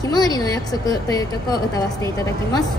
ひまわりの約束という曲を歌わせていただきます。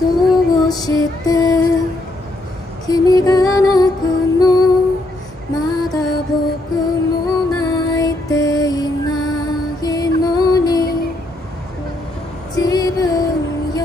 どうして君が泣くのまだ僕も泣いていないのに。自分よ。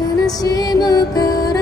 悲しむから。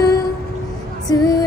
ずっと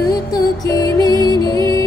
っと君に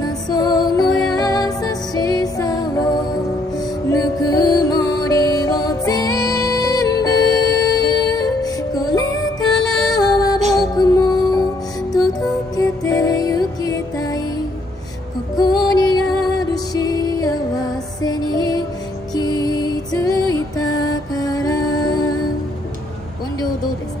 どうですか？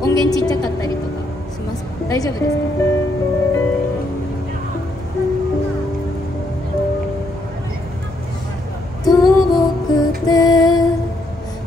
音源ちっちゃかったりとかしますか？大丈夫ですか？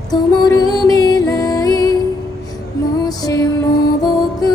灯る未来。もしも僕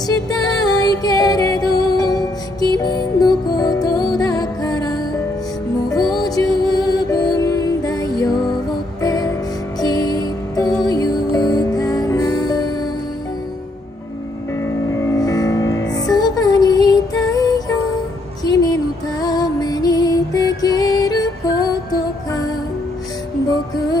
僕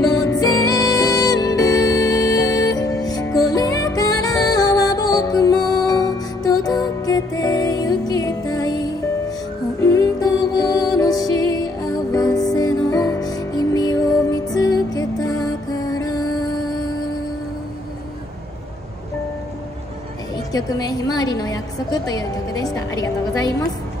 1曲目「ひまわりの約束」という曲でした。ありがとうございます。